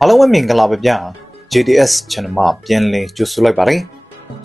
အားလုံးပဲမင်္ဂလာပါဗျာ JDS channel မှာပြန်လည်ကြိုဆိုလိုက်ပါတယ်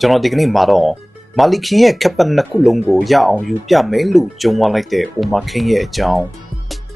ကျွန်တော်ဒီကနေ့မှာတော့မာလီခင်ရဲ့ခက်ပတ်နှစ်ခုလုံးကိုရအောင်ယူပြမယ်လို့ကြုံဝလိုက်တဲ့အိုမာခင်ရဲ့အကြောင်း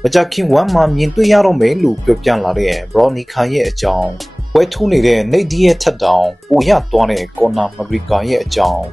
မကြခင်ဝမ်းမှာမြင်တွေ့ရတော့မယ်လို့ပြောပြလာတဲ့ဘရော်နီခါရဲ့အကြောင်းပွဲထိုးနေတဲ့နေဒီရဲ့ထက်တောင်ပူရသွားတဲ့ကော်နာမဂရီကာရဲ့အကြောင်း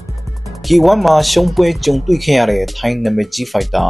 ကီဝမ်းမှာရှုံးပွဲကြုံတွေ့ခဲ့ရတဲ့ထိုင်းနမကြီးဖိုက်တာ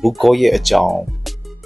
ဘူကောရဲ့အကြောင်း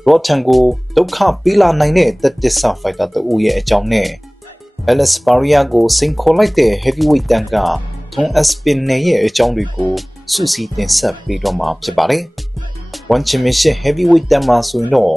ရော့ထန်ကိုဒုက္ခပေးလာနိုင်တဲ့တက်တစ္ဆာဖိုက်တာတူရဲ့အကြောင်းနဲ့ Alice Paria ကိုစိန်ခေါ်လိုက်တဲ့ heavyweight တန်က Tom Aspinall ရဲ့အကြောင်းတွေကိုစုစည်းတင်ဆက်ပေးတော့မှာဖြစ်ပါတယ်။ One Championship heavyweight တန်မှာဆိုရင်တော့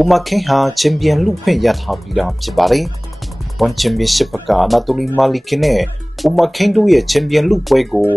Uma King ဟာ champion လူခွင့်ရထားပြီးသားဖြစ်ပါတယ်။ One Championship က Anatoly Malikin နဲ့ Uma King တို့ရဲ့ champion လူပွဲကို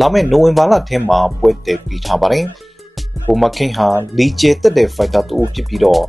လာမယ့်နိုဝင်ဘာလထဲမှာပွဲတည်ပြီးထားပါတယ်။ Uma King ဟာလီကျဲတက်တဲ့ fighter တူဖြစ်ပြီးတော့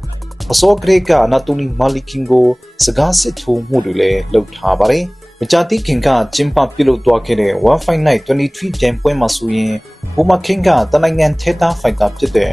အစောကလေးကအနာတိုနီမာလီကင်ကိုစကားစစ်ထိုးမှုတွေလည်းလုပ်ထားပါတယ်။မကြတိခင်ကကျင်းပပြုလုပ်သွားခဲ့တဲ့1 Fight Night 23ပြိုင်ပွဲမှာဆိုရင်ဘူမာခင်ကတနိုင်ငံထေတာဖိုက်တာဖြစ်တဲ့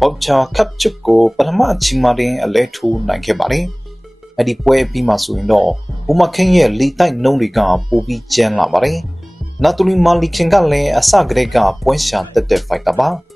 ဘောက်ချာကပ်ချစ်ကိုပထမအချိန်မှာတင်အလဲထိုးနိုင်ခဲ့ပါတယ်။အဲ့ဒီပွဲပြီးမှဆိုရင်တော့ဘူမာခင်ရဲ့လီတိုက်နှုံးတွေကပိုပြီးကျန်းလာပါတယ်။နာတိုနီမာလီခင်ကလည်းအစကတည်းကပွဲရှာတက်တဲ့ဖိုက်တာပါ။။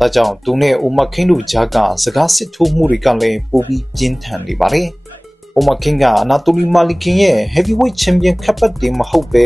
ဒါကြောင့်သူနဲ့အိုမခင်းတို့ကြားကစကားစစ်ထိုးမှုတွေကလည်းပိုပြီးပြင်းထန်နေပါတယ်။အိုမခင်းကအနာတိုလီမာလီကင်ရဲ့ heavyweight champion ခပ်ပတ်တင်မဟုတ်ပဲ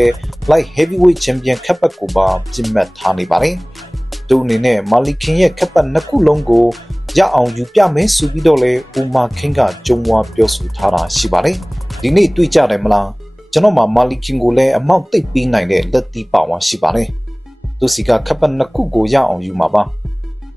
light heavyweight champion ခပ်ပတ်ကိုပါပြင်မှတ်ထားနေပါတယ်။သူအနေနဲ့မာလီကင်ရဲ့ခပ်ပတ်နှစ်ခုလုံးကိုရအောင်ယူပြမယ်ဆိုပြီးတော့လေအိုမခင်းကကြုံဝါပြောဆိုထားတာရှိပါတယ်။ဒီနေ့တွေ့ကြတယ်မလား။ကျွန်တော်မှမာလီကင်ကိုလည်းအမောက်သိပ်ပြီးနိုင်တဲ့လက်တီပါဝါရှိပါတယ်။သူစီကခပ်ပတ်နှစ်ခုကိုရအောင်ယူမှာပါ။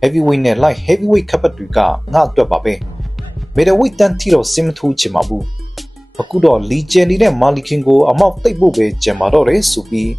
heavyweight နဲ့ light heavyweight ခပ်ပတ်တွေကငါအတွက်ပါပဲ middleweight တန်းထီတော့စင်မထူးချင်ပါဘူးအခုတော့လီဂျန်နေတဲ့မာလီကင်ကိုအမောက်တိတ်ဖို့ပဲကြံပါတော့တယ်ဆိုပြီး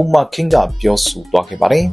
ဥမာကင်ကပြောဆိုသွားခဲ့ပါတယ်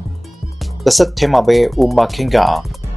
တစ်ဆက်ထဲမှာပဲဥမာကင်က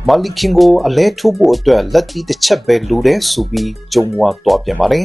မာလီကင်ကိုအလဲထိုးဖို့အတွက်လက်တီတစ်ချက်ပဲလိုတယ်ဆိုပြီးကြုံဝါသွားပြန်ပါတယ်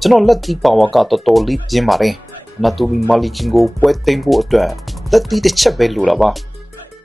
ကျွန်တော်လက်တီပါဝါကတော်တော်လေးပြင်းပါတယ်နာတူမီမာလီကင်ကိုပွဲသိမ်းဖို့အတွက်လက်တီတစ်ချက်ပဲလိုတာပါ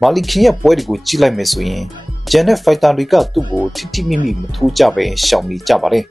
မာလီခင်ရဲ့ပွဲတွေကိုကြည့်လိုက်မယ်ဆိုရင်ဂျန်နဲ့ဖိုက်တာတွေကသူ့ကိုထိထိမိမိမထိုးကြပဲရှောင်နေကြပါတယ်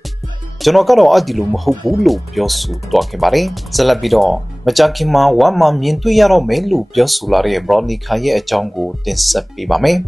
ကျွန်တော်ကတော့အဲ့ဒီလိုမဟုတ်ဘူးလို့ပြောဆိုသွားခဲ့ပါတယ်ဆက်လက်ပြီးတော့မကြခင်မှာဝမ်းမှာမြင်တွေ့ရတော့မယ်လို့ပြောဆိုလာတဲ့ဘရော်နီကာရဲ့အကြောင်းကိုတင်ဆက်ပေးပါမယ်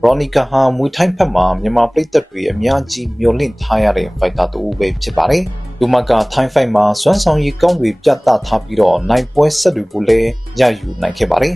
ဘရော်နီကာဟာမွေထိုင်းဖက်မှာမြန်မာပြည်သက်တွေအများကြီးမျှော်လင့်ထားရတဲ့ဖိုက်တာတူပဲဖြစ်ပါတယ်လူမကထိုင်းဖိုက်မှာစွမ်းဆောင်ရည်ကောင်းတွေပြသထားပြီးတော့နိုင်ပွဲဆက်တွေကိုလည်းရယူနိုင်ခဲ့ပါတယ်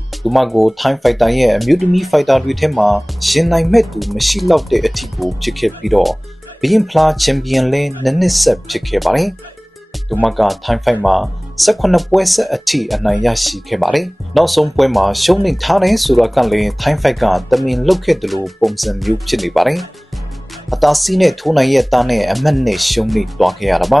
သူမကို Time Fighter ရဲ့အမျိုးသမီး Fighter တွေထဲမှာရှင်နိုင်မဲ့သူမရှိတော့တဲ့အထီကိုဖြစ်ခဲ့ပြီးတော့ဘရင်ဖလားချန်ပီယံလည်းနှစ်နှစ်ဆက်ဖြစ်ခဲ့ပါတယ်။သူမက Time Fight မှာ18ပွဲဆက်အထိအနိုင်ရရှိခဲ့ပါတယ်။နောက်ဆုံးပွဲမှာရှုံးနေထားတယ်ဆိုတာကလည်း Time Fight ကတမင်လုတ်ခဲ့တယ်လို့ပုံစံမျိုးဖြစ်နေပါတယ်။အသားစီးနဲ့ထိုးနိုင်ရဲ့တားနဲ့အမတ်နဲ့ရှုံးနေသွားခဲ့ရတာပါ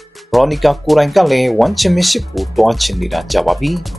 ။ရော်နီကာကိုရိုင်ကလည်း One Championship ကိုတွားချင်နေတာကြပါပြီ။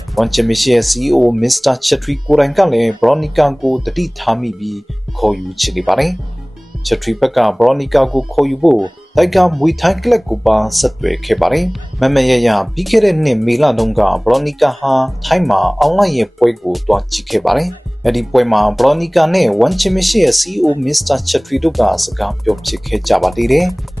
ဝန်ချမီရှီရဲ့ CEO Mr. Chetri ကိုတိုင်ကလည်း Veronica ကိုတတိထားမိပြီးခေါ်ယူချင်နေပါတယ်။ Chetri ဘက်က Veronica ကိုခေါ်ယူဖို့တိုက်ကမွေထိုင်းကလပ်ကိုပါဆက်သွယ်ခဲ့ပါတယ်။မမရရပြီးခဲ့တဲ့နှစ်မေလတုန်းက Veronica ဟာထိုင်းမှာအွန်လိုင်းရဲ့ပွဲကိုတွားကြည့်ခဲ့ပါတယ်။အဲဒီပွဲမှာ Veronica နဲ့ One Chimishi ရဲ့ CEO Mr. Chetri တို့ကစကားပြောဖြစ်ခဲ့ကြပါသေးတယ်။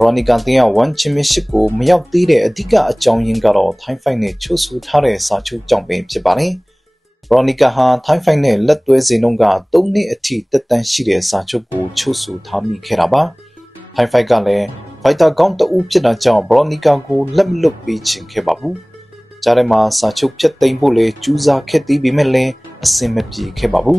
ရိုနီကန်တင်က1 championship ကိုမရောက်သေးတဲ့အဓိကအကြောင်းရင်းကတော့ Time Fight နဲ့ချုပ်ဆိုထားတဲ့စာချုပ်ကြောင့်ပင်ဖြစ်ပါတယ်။ရိုနီကာဟာ Time Fight နဲ့လက်တွဲစဉ်တုန်းက3နှစ်အထိတက်တန်းရှိတဲ့စာချုပ်ကိုချုပ်ဆိုထားမိခဲ့တာပါ။ Time Fight ကလည်း fighter ကောင်းတဦးဖြစ်တာကြောင့် Veronica ကိုလက်မလွတ်ပေးချင်ခဲ့ပါဘူး။ကြားထဲမှာစာချုပ်ဖြတ်သိမ်းဖို့လေကြိုးစားခဲ့သေးပေမဲ့လည်းအဆင်မပြေခဲ့ပါဘူး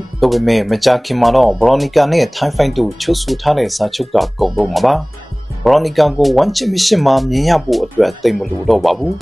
။ဒါပေမဲ့မကြာခင်မှာတော့ Veronica နဲ့ Time Fight တို့ချုပ်ဆိုထားတဲ့စာချုပ်ကကုန်တော့မှာပါ။ ဗရော်နီကာကို1ချစ်မစ်ရှင်မှာမြင်ရဖို့အတွက်တိတ်မလို့တော့ပါဘူး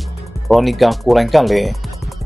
ဗရော်နီကာကိုရိုင်ကလည်း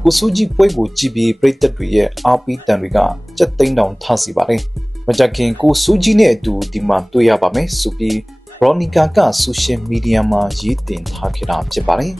ကိုစုကြီးပွဲကိုကြည်ပြီးပြည်သက်တွေရဲ့အားပေးတံတွေကစက်သိန်းတောင်ထစီပါတယ်မကြခင်ကိုစုကြီးနဲ့အတူဒီမှာတွေ့ရပါမယ်ဆိုပြီးဗရော်နီကာကဆိုရှယ်မီဒီယာမှာရေးတင်ထားခဲ့တာဖြစ်ပါတယ်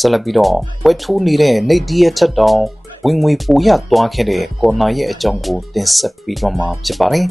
ဆက်လက်ပြီးတော့ပွဲထိုးနေတဲ့နေဒီရဲ့ထက်တောင်ဝင်ငွေပိုရသွားခဲ့တဲ့ကော်နာရဲ့အကြောင်းကိုတင်ဆက်ပြီးတော့မှာဖြစ်ပါတယ်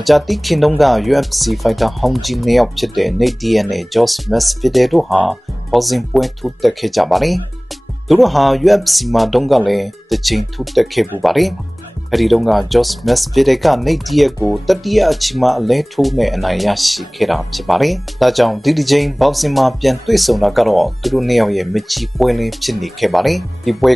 မကြတိခင်တုန်းက UFC fighter ဟောင်ဂျီနေယောက်ဖြစ်တဲ့ Nate Diaz နဲ့ Josh Masvidal တို့ဟာဘောဇင်ပွဲထူးတက်ခဲ့ကြပါတယ်။သူတို့ဟာ UFC မှာတုန်းကလည်းတစ်ချိန်ထူးတက်ခဲ့ပူပါတယ်။အဲဒီတုန်းက Josh Masvidal ကနေတီးရက်ကိုတတိယအချီမှာအလဲထိုးနဲ့အနိုင်ရရှိခဲ့တာဖြစ်ပါတယ်။ဒါကြောင့်ဒီဒီချင်း boxing မှာပြန်တွေ့ဆုံတာကတော့သူတို့နှစ်ယောက်ရဲ့မကြီးပွဲလေးဖြစ်နေခဲ့ပါတယ်။ဒီပွဲ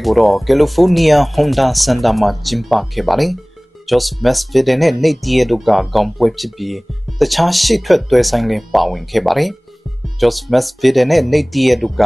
ကိုတော့ California Honda Center မှာကျင်းပခဲ့ပါတယ်။ Josh Masvidal နဲ့ Nate Diaz တို့ကကောင်းပွဲဖြစ်ပြီးတခြားရှေ့ထွက်တွဲဆိုင်လေးပါဝင်ခဲ့ပါတယ်။ Josh Masvidal နဲ့ Nate Diaz တို့က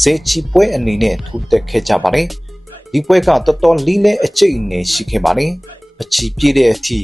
စေချီပွဲအနေနဲ့ထူးတက်ခဲ့ကြပါတယ်။ဒီပွဲကတော်တော်လေးလေးအကျိတ်အနေရှိခဲ့ပါတယ်။အချီပြည့်တဲ့အထိ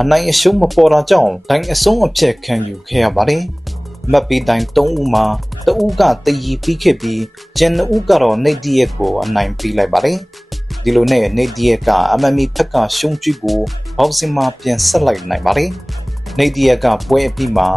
အနိုင်အရှုံးမပေါ်တာကြောင့်တိုင်းအဆုံးအဖြတ်ခံယူခဲ့ရပါတယ်။မတ်ပီတိုင်း၃ဦးမှာတဦးကတည်ရီပြီးခဲ့ပြီးကျန်၂ဦးကတော့နေဒီရက်ကိုအနိုင်ပေးလိုက်ပါတယ်။ ဒီလိုနဲ့နေဒီရက်ကအမမီဖက်ကရှုံးကျွကိုဘောက်စင်မှာပြန်ဆက်လိုက်နိုင်ပါတယ်။နေဒီရက်ကပွဲအပြီးမှာ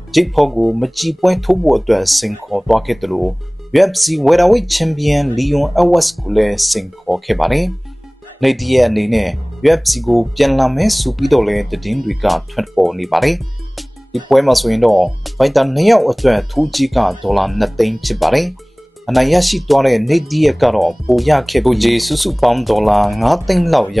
ဂျိတ်ဖော့ကိုမကြည်ပွဲထိုးဖို့အတွက်စင်ခေါ်သွားခဲ့တယ်လို့ UFC Welterweight Champion Leon Edwards ကိုလည်းစင်ခေါ်ခဲ့ပါတယ်။နေဒီရဲ့အနေနဲ့ UFC ကိုပြန်လာမယ်ဆိုပြီးတော့လည်းတည်င်းတွေကထွက်ပေါ်နေပါတယ်။ဒီပွဲမှာဆိုရင်တော့ဖိုက်တာ၂ယောက်အတွက်ထူးကြီးကဒေါ်လာ2သိန်းဖြစ်ပါတယ်။ အနိုင်ရရှိသွားတဲ့နေဒီရဲ့ကတော့ပိုရခဲ့ဖို့ကြီးစုစုပေါင်းဒေါ်လာ9သိန်းလောက်ရ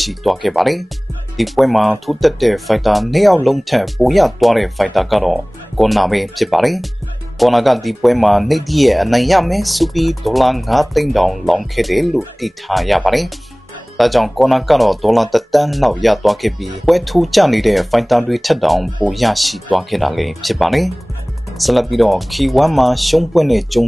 ရှိသွားခဲ့ပါတယ်။ဒီပွဲမှာထူးတက်တဲ့ဖိုက်တာ၂ယောက်လုံးထက်ပိုရသွားတဲ့ဖိုက်တာကတော့ကောနာပဲဖြစ်ပါတယ်။ကော်နာကဒီပွဲမှာနေဒီရဲ့အနိုင်ရမယ်ဆိုပြီးဒေါ်လာ9သိန်းတောင်လောင်းခဲ့တယ်လို့သိထားရပါတယ်။ဒါကြောင့်ကော်နာကတော့ဒေါ်လာတသန်းလောက်ရသွားခဲ့ပြီးပွဲထူးကျနေတဲ့ဖိုင်တာတွေထက်တောင်ပိုရရှိသွားခဲ့တာလည်းဖြစ်ပါတယ်။ဆက်လက်ပြီးတော့ K1 မှာရှုံးပွဲနဲ့ကြုံ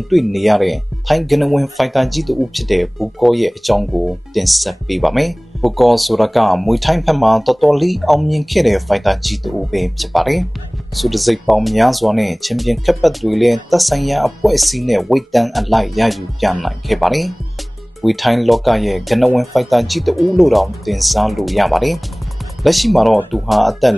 တွေ့နေရတဲ့ ထိုင်းဂနဝင်ဖိုင်တာကြီးတူဖြစ်တဲ့ဘူကောရဲ့အကြောင်းကိုတင်ဆက်ပေးပါမယ်။ဘူကောဆိုတာကမွေထိုင်းဖက်မှာတော်တော်လေးအောင်မြင်ခဲ့တဲ့ဖိုင်တာကြီးတူပဲဖြစ်ပါတယ်။စုတစိတ်ပေါင်းများစွာနဲ့ချန်ပီယံကပ်ပတ်တွေလည်းသက်ဆိုင်ရာအဖွဲ့အစည်းနဲ့ဝိတ်တန်းအလိုက်ရယူပြနိုင်ခဲ့ပါတယ်။ဝီထိုင်းလောကရဲ့ကနဝင်ဖိုက်တာကြီးတူလို့တောင်တင်စားလို့ရပါတယ်။လက်ရှိမှာတော့သူဟာအသက်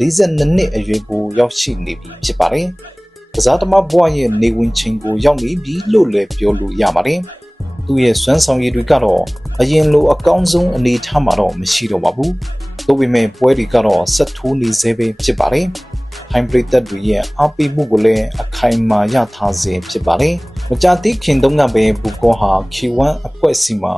42နှစ်အရွယ်ကိုရောက်ရှိနေပြီဖြစ်ပါတယ်။ ကစားသမားဘဝရဲ့နေဝင်ချိန်ကိုရောက်နေပြီလို့လည်းပြောလို့ရပါတယ်။သူရဲ့စွမ်းဆောင်ရည်တွေကတော့အရင်လိုအကောင်းဆုံးအနေအထားမှာတော့မရှိတော့ပါဘူး။သို့ပေမဲ့ပွဲတွေကတော့ဆက်ထိုးနေသေးပဲဖြစ်ပါတယ်။ထိုင်းပရိသတ်တွေရဲ့အားပေးမှုကိုလည်းအခိုင်အမာရထားစေဖြစ်ပါတယ်။မကြာသေးခင်တုန်းကပဲဘူကောဟာ K1 အဖွဲ့အစည်းမှာ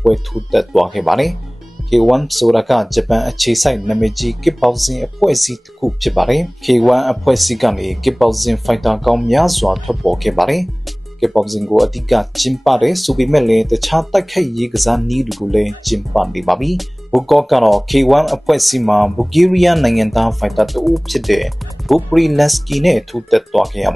ပွဲထူးတက်သွားခဲ့ပါတယ်။ K1 ဆိုတာကဂျပန်အခြေစိုက်နာမည်ကြီး kickboxing အဖွဲ့အစည်းတစ်ခုဖြစ်ပါတယ်။ K1 အဖွဲ့အစည်းကနေ kickboxing fighter ကောင်းများစွာထွက်ပေါ်ခဲ့ပါတယ်။ kickboxing ကိုအဓိကကျင်းပတဲ့ဆိုပေမဲ့လည်းတခြားတိုက်ခိုက်ရေးကစားနည်းတွေကိုလည်းကျင်းပနေပါပြီ။ဘူကောကတော့ K1 အဖွဲ့အစည်းမှာဘူဂီးရီးယားနိုင်ငံသားဖိုက်တာတဦးဖြစ်တဲ့ဘူပရီလက်စကီနဲ့ထူတက်သွားခဲ့ရ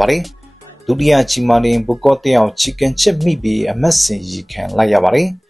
ပါတယ်။ဒုတိယချီမာတင်ဘူကော့တယောက်ချီကန်ချစ်မိပြီးအမတ်စင်ရီခံလိုက်ရပါတယ်။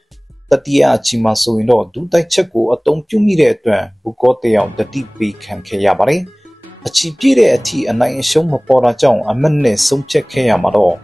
တတိယချီမာဆိုရင်တော့ဒုတိုက်ချက်ကိုအတုံးပြုမိတဲ့အတွက်ဘူကော့တယောက်တတိပေးခံခဲ့ရပါတယ်။အချီပြည့်တဲ့အထိအနိုင်အရှုံးမပေါ်တာကြောင့်အမတ်နဲ့ဆုံးဖြတ်ခဲ့ရမှာတော့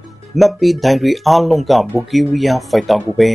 မတ်ပီဒိုင်တွေအားလုံးကဘူဂီရီးယားဖိုက်တာကိုပဲ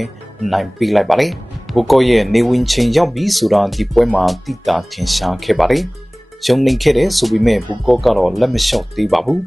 နိုင်ပေးလိုက်ပါတယ်။ဘူကော့ရဲ့နေဝင်ချိန်ရောက်ပြီးဆိုတာဒီပွဲမှာတိတာထင်ရှားခဲ့ပါတယ်။ရုံနေခဲ့တယ်ဆိုပေမဲ့ဘူကော့ကတော့လက်မလျှော့သေးပါဘူး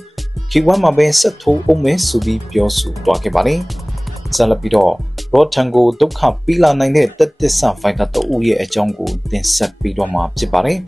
ခီဝမ်မှာပဲဆက်ထိုးအောင်မယ်ဆိုပြီးပြောဆိုသွားခဲ့ပါတယ်ဇာလပြီးတော့ ရော့ထန်ကိုဒုက္ခပြီးလာနိုင်တဲ့တက်တက်ဆဖိုင်တာတူရဲ့အကြောင်းကိုတင်ဆက်ပြီးတော့မှာဖြစ်ပါတယ်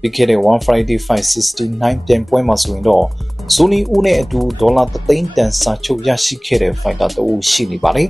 ပြီးခဲ့တဲ့1 Friday 569ပြန်ပွဲမှာဆိုရင်တော့ဆိုနီဦးနဲ့အတူဒေါ်လာ3သိန်းတန်စာချုပ်ရရှိခဲ့တဲ့ဖိုင်တာတူရှိနေပါတယ်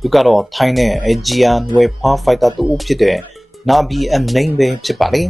သူကတော့ထိုင်းနဲ့အဂျီယာနွယ်ဖွားဖိုင်တာတူဖြစ်တဲ့နာဘီအမ်နိုင်ပဲဖြစ်ပါတယ်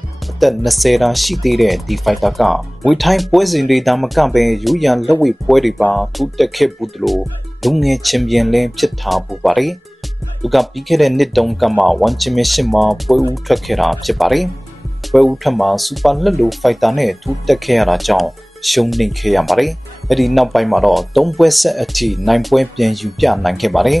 အသက်20တာရှိသေးတဲ့ဒီဖိုက်တာကဝေထိုင်းပွဲစဉ်တွေဒါမကပဲယူရန်လက်ဝဲပွဲတွေပါထူးတက်ခဲ့ဘူးတလို့ လူငယ်ချန်ပီယံလည်းဖြစ်ထားပူပါတယ်။သူကပြီးခဲ့တဲ့နှစ်တုန်းကမှ1ချန်ပီယံရှစ်မှာပွဲဦးထွက်ခဲ့တာဖြစ်ပါတယ်။ပွဲဦးထွက်မှာစူပါလက်လိုဖိုက်တာနဲ့ထူးတက်ခဲ့ရတာကြောင့်ရှုံးနိမ့်ခဲ့ရပါတယ်။အဲ့ဒီနောက်ပိုင်းမှာတော့၃ပွဲဆက်အထိ9ပွဲပြန်ယူပြနိုင်ခဲ့ပါတယ်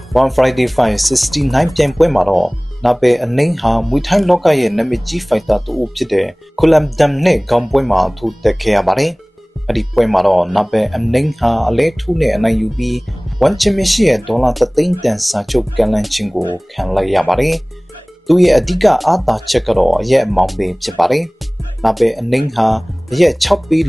။ One Friday 5 69ပြန်ပွဲမှာတော့နာပယ်အနှိမ့်ဟာမွေထိုင်းလောကရဲ့နာမည်ကြီးဖိုက်တာတူဖြစ်တဲ့ကိုလမ်ဒမ်နဲ့ခေါင်းပွဲမှာထူတက်ခဲ့ရပါတယ်။အဲ့ဒီပွဲမှာတော့နာပယ်အနှိမ့်ဟာအလဲထူးနဲ့အနိုင်ယူပြီး ဝန်ချင်မရှိရဲ့ဒေါ်လာ3သိန်းတန်စာချုပ်ကန်လန်ချင်းကိုခံလိုက်ရပါတယ်။သူရဲ့အဓိကအားသာချက်ကတော့အရက်အမောင်ပင်ဖြစ်ပါတယ်။နာပယ်အနှိမ့်ဟာအရက်6ပြီး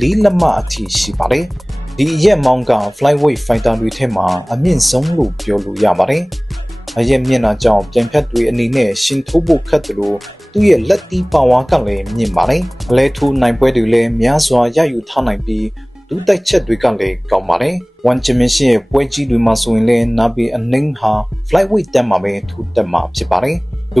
4လက်မအထိရှိပါတယ်။ဒီအရက်မောင်က flyweight fighter တွေထဲမှာအမြင့်ဆုံးလို့ပြောလို့ရပါတယ်။အရက်မျက်နှာကြောင့်ပြန်ဖြတ်တွေအနေနဲ့ရှင်ထိုးဖို့ခက်တယ်လို့သူ့ရဲ့လက်တီးပါဝါကလည်းမြင့်ပါတယ်။အလဲထိုးနိုင်ပွဲတွေလည်းများစွာရယူထားနိုင်ပြီး ဒူးတိုက်ချက်တွေကလည်းကောင်းပါတယ်။ One Championship ရဲ့ပွဲကြီးတွေမှာဆိုရင်လည်းနာဘီအနှင်းဟာ flyweight တက်မှာပဲထူတက်မှာဖြစ်ပါတယ်။သူ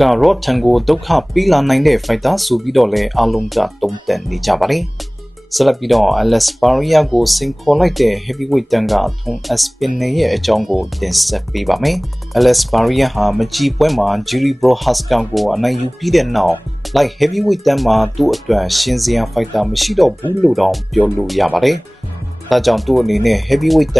က Rod Tan ကိုဒုက္ခပေးလာနိုင်တဲ့ fighter ဆိုပြီးတော့လည်းအလုံးကတုံးတက်နေကြပါတယ်။ ဆက်လက်ပြီးတော့ Alex Pereira ကိုစင်ခေါ်လိုက်တဲ့ heavyweight တန်ကထုံ Espinel ရဲ့အကြောင်းကိုတင်ဆက်ပေးပါမယ်။ Alex Pereira ဟာမကြီးပွဲမှာ Jiri Prohaska ကိုအနိုင်ယူပြီးတဲ့နောက် light heavyweight တန်မှာသူ့အတွက်ရှင်စရာ fighter မရှိတော့ဘူးလို့တောင်ပြောလို့ရပါတယ်။ဒါကြောင့်သူ့အနေနဲ့ heavyweight တ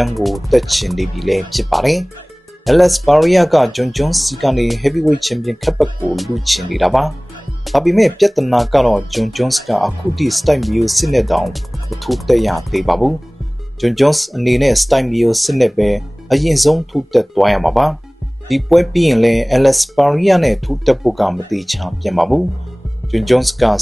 န်ကိုတက်ချင်နေပြီလည်းဖြစ်ပါတယ်။ Alex Pereira က John Jones ကနေ heavyweight champion ခပ်ပတ်ကိုလူချင်နေတာပါ။ ဒါပေမဲ့ပြဿနာကတော့ John Jones ကအခုထိ style မျိုးစစ်နဲ့တောင်မထူးတက်ရသေးပါဘူး။ John Jones အနေနဲ့ style မျိုးစစ်နဲ့ပဲအရင်ဆုံးထူးတက်သွားရမှာပါ။ဒီပွဲပြီးရင်လည်း Alex Pereira နဲ့ထူးတက်ဖို့ကမတိချာပြန်ပါဘူး။ John Jones က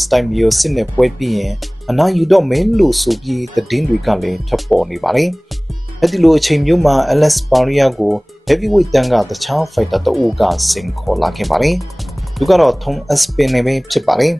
style မျိုးစစ်နဲ့ပွဲပြီးရင်အနာယူတော့မင်းလို့ဆိုပြီးသတင်းတွေကလည်းထပ်ပေါ်နေပါတယ်။အဲ့ဒီလိုအချိန်မျိုးမှာ Alex Pereira ကို heavyweight တန်းကတခြား fighter တအုပ်ကစင်ခေါ်လာခဲ့ပါတယ်။ သူကတော့ထုံ Aspin နဲ့ပဲဖြစ်ပါတယ်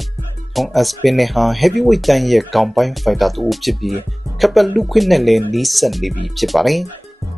ထုံ Aspin နဲ့ဟာ heavyweight တန်းရဲ့ကောင်းပိုင်း fighter တူဖြစ်ပြီးကပလူခွင့်နဲ့လည်းနီးစပ်နေပြီဖြစ်ပါတယ်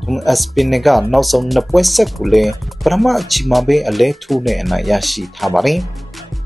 ထုံ Aspin ကနောက်ဆုံးနှစ်ပွဲဆက်ကိုလည်းပထမအချီမှာပဲအလဲထိုးနဲ့အနိုင်ရရှိထားပါတယ်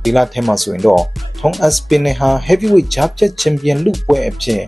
ဒီလထဲမှာဆိုရင်တော့ထုံ Aspin ဟာ heavyweight ဂျာပြတ်ချန်ပီယံလူပွဲအဖြစ်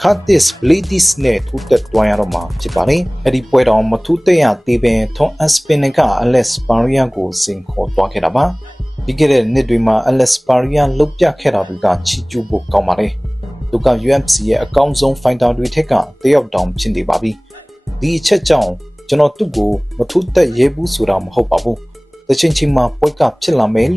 Curtis Bledis နဲ့ထူးတက်သွားရတော့မှာဖြစ်ပါတယ်။အဲ့ဒီပွဲတော်မထူးတက်ရသေးပင်ထုံ Aspin က Alex Pereira ကိုစင်ခေါ်သွားခဲ့တာပါ။ ပြီးခဲ့တဲ့နှစ်တွေမှာ Alex Pereira လုတ်ပြခဲ့တာတွေကချီကျူးဖို့ကောင်းပါတယ်။သူက UFC ရဲ့အကောင်းဆုံး fighter တွေထက်ကတယောက်တောင်ဖြစ်နေပါပြီ။ဒီအချက်ကြောင့်ကျွန်တော်သူ့ကိုမထူးတက်ရဲဘူးဆိုတာမဟုတ်ပါဘူး။တချင်းချင်းမှာပွဲကဖြစ်လာမယ်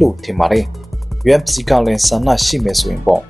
လို့ထင်ပါတယ်။ UFC ကလည်းဆန္ဒရှိမယ်ဆိုရင်ပေါ့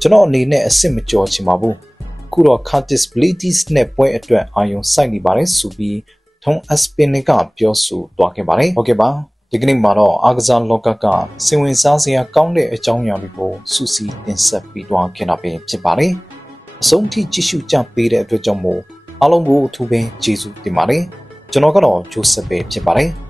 ကျွန်တော်အနေနဲ့အစ်စ်မကြော်ချင်ပါဘူး။ခုတော့ Curtis Bledis နဲ့ပွဲအတွက်အာရုံစိုက်နေပါတယ်ဆိုပြီးထုံ Aspin ကပြောဆိုသွားခဲ့ပါတယ်။ဟုတ်ကဲ့ပါ။ ဒီကနေ့မှာတော့အားကစားလောကကစင်ဝင်စားစရာကောင်းတဲ့အကြောင်းအရာတွေကိုစူးစီးတင်ဆက်ပေးသွားခဲ့တာပဲဖြစ်ပါတယ်။အဆုံးထိကြည့်ရှုကြပေးတဲ့အတွက်ကြောင့်မို့အားလုံးကိုအထူးပဲကျေးဇူးတင်ပါတယ်။ကျွန်တော်ကတော့ဂျိုးဆက်ပဲဖြစ်ပါတယ်။